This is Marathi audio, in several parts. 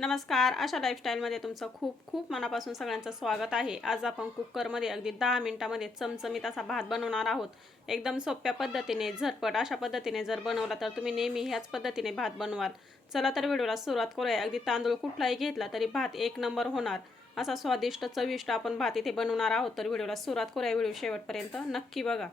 नमस्कार अशा लाईफस्टाईलमध्ये तुमचं खूप खूप मनापासून सगळ्यांचं स्वागत आहे. आज आपण कुकरमध्ये अगदी दहा मिनटामध्ये चमचमीत असा भात बनवणार आहोत. एकदम सोप्या पद्धतीने झटपट अशा पद्धतीने जर बनवला तर तुम्ही नेहमी ह्याच पद्धतीने भात बनवाल. चला तर व्हिडिओला सुरुवात करूया. अगदी तांदूळ कुठलाही घेतला तरी भात एक नंबर होणार. असा स्वादिष्ट चविष्ट आपण भात इथे बनवणार आहोत. तर व्हिडिओला सुरुवात करूया. व्हिडिओ शेवटपर्यंत नक्की बघा.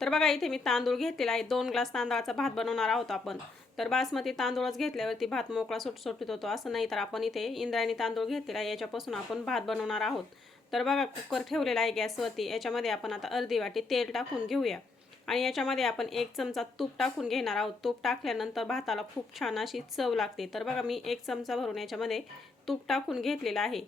तर बघा इथे मी तांदूळ घेतलेला आहे. दोन ग्लास तांदळाचा भात बनवणार आहोत आपण. तर बासमती तांदूळच घेतल्यावरती भात मोकळा सुट सुटत होतो. असं नाही तर आपण इथे इंद्रायणी तांदूळ घेतलेला आहे. याच्यापासून आपण भात बनवणार आहोत. तर बघा कुकर ठेवलेला आहे गॅसवरती. याच्यामध्ये आपण आता अर्धी वाटी तेल टाकून घेऊया. आणि याच्यामध्ये आपण एक चमचा तूप टाकून घेणार आहोत. तूप टाकल्यानंतर भाताला खूप छान अशी चव लागते. तर बघा मी एक चमचा भरून याच्यामध्ये तूप टाकून घेतलेला आहे.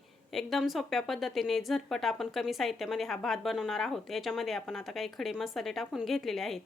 एकदम सोप्या पद्धतीने झटपट आपण कमी साहित्यामध्ये हा भात बनवणार आहोत. याच्यामध्ये आपण आता काही खडे मसाले टाकून घेतलेले आहेत.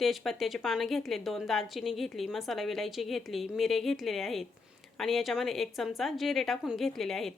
तेजपत्त्याचे पानं घेतले दोन दालचिनी घेतली मसाला विलायची घेतली मिरे घेतलेले आहेत आणि याच्यामध्ये एक चमचा जिरे टाकून घेतलेले आहेत.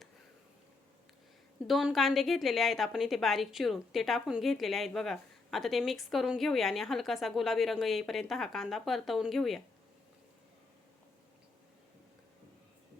दोन कांदे घेतलेले आहेत आपण इथे बारीक चिरून ते टाकून घेतलेले आहेत बघा. आता ते मिक्स करून घेऊया आणि हलकासा गुलाबी रंग येईपर्यंत हा कांदा परतवून घेऊया.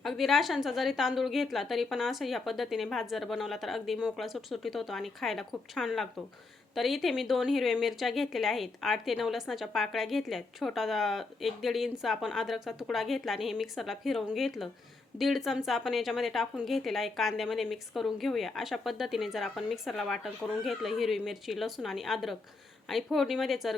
अगदी राशांचा जरी तांदूळ घेतला तरी पण असं ह्या पद्धतीने भात जर बनवला तर अगदी मोकळा सुटसुटीत होतो आणि खायला खूप छान लागतो. तर इथे मी दोन हिरव्या मिरच्या घेतलेल्या आहेत. आठ ते नऊ लसणाच्या पाकळ्या घेतल्यात. छोटा एक दीड इंच आपण अद्रकचा तुकडा घेतला आणि हे मिक्सरला फिरवून घेतलं. दीड चमचा आपण याच्यामध्ये टाकून घेतलेला आहे. कांद्यामध्ये मिक्स करून घेऊया. अशा पद्धतीने जर आपण मिक्सरला वाटण करून घेतलं हिरवी मिरची लसूण आणि अद्रक आणि फोडणीमध्ये जर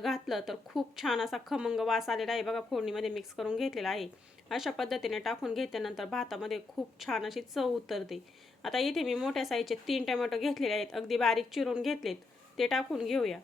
घातलं तर खूप छान असा खमंग वास आलेला आहे. बघा फोडणीमध्ये मिक्स करून घेतलेला आहे. अशा पद्धतीने टाकून घेतल्यानंतर भातामध्ये खूप छान अशी चव उतरते. आता इथे मी मोठ्या साईजचे तीन टमॅटो घेतलेले आहेत. अगदी बारीक चिरून घेतलेत. ते टाकून घेऊया.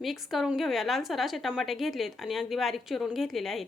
मिक्स करून घेऊया. लालसर असे टमाटे घेतलेत आणि अगदी बारीक चिरून घेतलेले आहेत.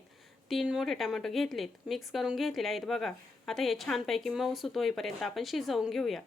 तीन मोठे टमाटो घेतलेत. मिक्स करून घेतलेले आहेत बघा. आता हे छानपैकी मऊसूत होईपर्यंत आपण शिजवून घेऊया.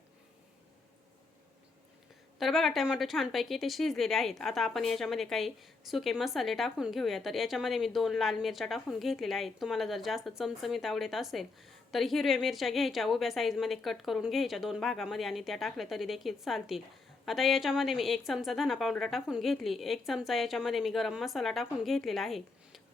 तर बघा टमॅटो छानपैकी ते शिजलेले आहेत. आता आपण याच्यामध्ये काही सुके मसाले टाकून घेऊया. तर याच्यामध्ये मी दोन लाल मिरच्या टाकून घेतलेल्या आहेत. तुम्हाला जर जास्त चमचमीत आवडत असेल तर हिरव्या मिरच्या घ्यायच्या उभ्या साईजमध्ये कट करून घ्यायच्या दोन भागामध्ये आणि त्या टाकल्या तरी देखील चालतील. आता याच्यामध्ये मी एक चमचा धना पावडर टाकून घेतली. एक चमचा याच्यामध्ये मी गरम मसाला टाकून घेतलेला आहे.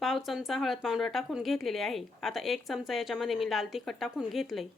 पाव चमचा हळद पावडर टाकून घेतलेली आहे. आता एक चमचा याच्यामध्ये मी लाल तिखट टाकून घेतलंय.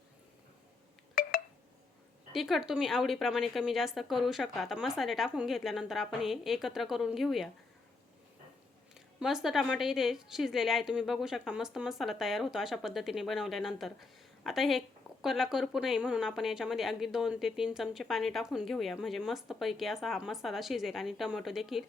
तिखट तुम्ही आवडीप्रमाणे कमी जास्त करू शकता. आता मसाले टाकून घेतल्यानंतर आपण हे एकत्र करून घेऊया. मस्त टमाटे इथे शिजलेले आहे तुम्ही बघू शकता मस्त मसाला तयार होतो अशा पद्धतीने बनवल्यानंतर. आता हे कुकरला करपू नये म्हणून आपण याच्यामध्ये अगदी दोन ते तीन चमचे पाणी टाकून घेऊया. म्हणजे मस्तपैकी असा हा मसाला शिजेल आणि टमॅटो देखील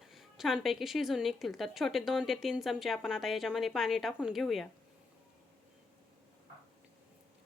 छानपैकी शिजून निघतील. तर छोटे दोन ते तीन चमचे आपण आता याच्यामध्ये पाणी टाकून घेऊया.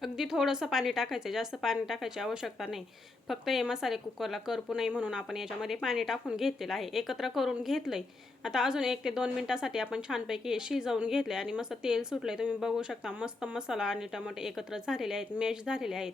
अगदी थोडंसं पाणी टाकायचं जास्त पाणी टाकायची आवश्यकता नाही. फक्त हे मसाले कुकरला करपू नये म्हणून आपण याच्यामध्ये पाणी टाकून घेतलेलं आहे. एकत्र करून घेतलंय. आता अजून एक ते दोन मिनटासाठी आपण छानपैकी हे शिजवून घेतले आणि मस्त तेल सुटलंय. तुम्ही बघू शकता मस्त मसाला आणि टमाटे एकत्र झालेले आहेत मॅश झालेले आहेत.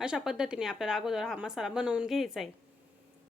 अशा पद्धतीने आपल्याला अगोदर हा मसाला बनवून घ्यायचा आहे.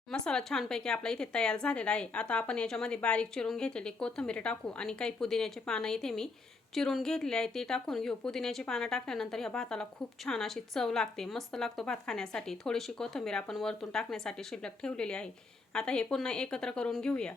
मसाला छानपैकी आपला इथे तयार झालेला आहे. आता आपण याच्यामध्ये बारीक चिरून घेतलेली कोथिंबीर टाकू आणि काही पुदिन्याचे पानं इथे मी चिरून घेतली आहे ती टाकून घेऊ. पुदिन्याची पानं टाकल्यानंतर ह्या भाताला खूप छान अशी चव लागते. मस्त लागतो भात खाण्यासाठी. थोडीशी कोथिंबीर आपण वरतून टाकण्यासाठी शिल्लक ठेवलेली आहे. आता हे पुन्हा एकत्र करून घेऊया.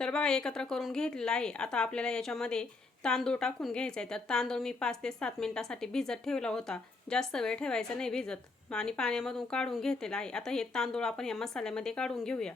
तर बघा एकत्र करून घेतलेलं आहे. आता आपल्याला याच्यामध्ये तांदूळ टाकून घ्यायचा आहे. तर तांदूळ मी पाच ते सात मिनिटासाठी भिजत ठेवला होता. जास्त वेळ ठेवायचा नाही भिजत. आणि पाण्यामधून काढून घेतलेला आहे. आता हे तांदूळ आपण या मसाल्यामध्ये काढून घेऊया.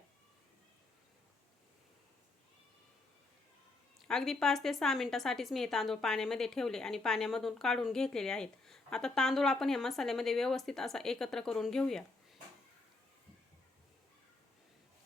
अगदी पाच ते सहा मिनिटासाठीच मी हे तांदूळ पाण्यामध्ये ठेवले आणि पाण्यामधून काढून घेतलेले आहेत. आता तांदूळ आपण या मसाल्यामध्ये व्यवस्थित असा एकत्र करून घेऊया.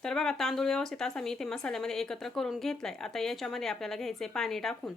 तर बघा तांदूळ व्यवस्थित असा मी इथे मसाल्यामध्ये एकत्र करून घेतलाय. आता याच्यामध्ये आपल्याला घ्यायचे पाणी टाकून.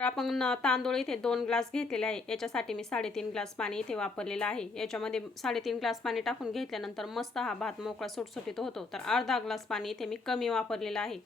तर आपण तांदूळ इथे दोन ग्लास घेतलेले आहे. याच्यासाठी मी साडेतीन ग्लास पाणी इथे वापरलेलं आहे. याच्यामध्ये साडेतीन ग्लास पाणी टाकून घेतल्यानंतर मस्त हा भात मोकळा सुटसुटीत होतो. तर अर्धा ग्लास पाणी इथे मी कमी वापरलेलं आहे.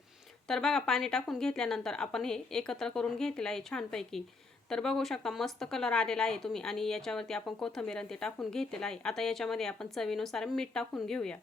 तर बघा पाणी टाकून घेतल्यानंतर आपण हे एकत्र करून घेतलेलं आहे छानपैकी. तर बघू शकता मस्त कलर आलेला आहे तुम्ही आणि याच्यावरती आपण कोथंबीर ते टाकून घेतलेलं आहे. आता याच्यामध्ये आपण चवीनुसार मीठ टाकून घेऊया.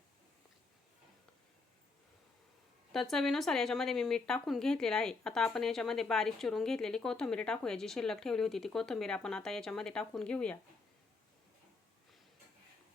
तर चवीनुसार याच्यामध्ये मी मीठ टाकून घेतलेलं आहे. आता आपण याच्यामध्ये बारीक चिरून घेतलेली कोथंबीर टाकूया. जी शिल्लक ठेवली होती ती कोथिंबीर आपण आता याच्यामध्ये टाकून घेऊया.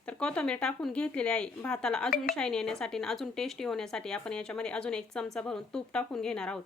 तर कोथिंबीर टाकून घेतलेली आहे. भाताला अजून शाईन येण्यासाठी आणि अजून टेस्टी होण्यासाठी आपण याच्यामध्ये अजून एक चमचा भरून तूप टाकून घेणार आहोत.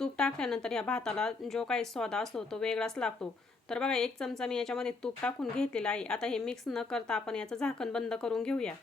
तूप टाकल्यानंतर या भाताला जो काही स्वाद असतो तो वेगळाच लागतो. तर बघा एक चमचा मी याच्यामध्ये तूप टाकून घेतलेला आहे. आता हे मिक्स न करता आपण याचं झाकण बंद करून घेऊया.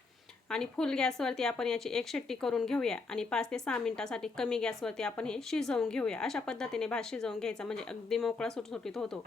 आणि फुल गॅसवरती आपण याची एक शेट्टी करून घेऊया. आणि पाच ते सहा मिनिटासाठी कमी गॅसवरती आपण हे शिजवून घेऊया. अशा पद्धतीने भात शिजवून घ्यायचा म्हणजे अगदी मोकळा सुटसुटीत होतो.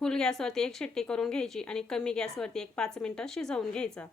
फुल गॅसवरती एक शेट्टी करून घ्यायची आणि कमी गॅसवरती एक पाच मिनटं शिजवून घ्यायचा.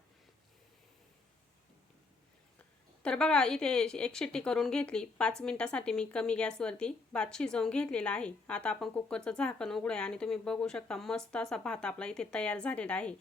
तर बघा इथे एक शिट्टी करून घेतली. पाच मिनिटासाठी मी कमी गॅसवरती भात शिजवून घेतलेला आहे. आता आपण कुकरचं झाकण उघडूया आणि तुम्ही बघू शकता मस्त असा भात आपला इथे तयार झालेला आहे.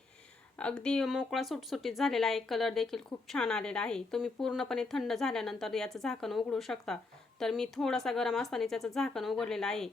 अगदी मोकळा सुटसुटीत झालेला आहे. कलर देखील खूप छान आलेला आहे. तुम्ही पूर्णपणे थंड झाल्यानंतर याचं झाकण उघडू शकता. तर मी थोडासा गरम असताना त्याचं झाकण उघडलेलं आहे.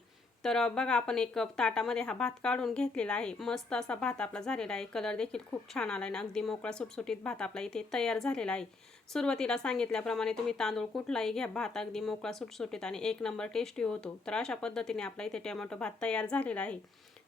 तर बघा आपण एक ताटामध्ये हा भात काढून घेतलेला आहे. मस्त असा भात आपला झालेला आहे. कलर देखील खूप छान आला आहे आणि अगदी मोकळा सुटसुटीत भात आपला इथे तयार झालेला आहे. सुरुवातीला सांगितल्याप्रमाणे तुम्ही तांदूळ कुठलाही घ्या. भात अगदी मोकळा सुटसुटीत आणि एक नंबर टेस्टी होतो. तर अशा पद्धतीने आपला इथे टोमॅटो भात तयार झालेला आहे.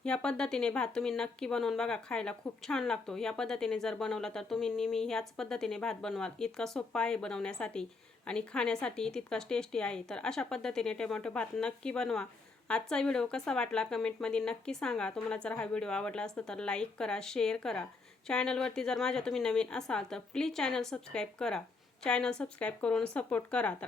या पद्धतीने भात तुम्ही नक्की बनवून बघा. खायला खूप छान लागतो. या पद्धतीने जर बनवला तर तुम्ही नेहमी ह्याच पद्धतीने भात बनवाल. इतका सोपा आहे बनवण्यासाठी आणि खाण्यासाठी तितकाच टेस्टी आहे. तर अशा पद्धतीने टोमॅटो भात नक्की बनवा. आजचा व्हिडिओ कसा वाटला कमेंटमध्ये नक्की सांगा. तुम्हाला जर हा व्हिडिओ आवडला असता तर लाईक करा शेअर करा. चॅनलवरती जर माझ्या तुम्ही नवीन असाल तर प्लीज चॅनल सबस्क्राईब करा. चॅनल सबस्क्राईब करून सपोर्ट करा. तर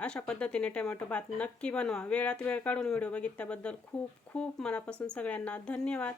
अशा पद्धतीने टोमॅटो भात नक्की बनवा. वेळात वेळ काढून व्हिडिओ बघितल्याबद्दल खूप खूप मनापासून सगळ्यांना धन्यवाद.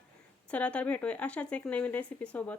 चला तर भेटूया अशाच एक नवीन रेसिपीसोबत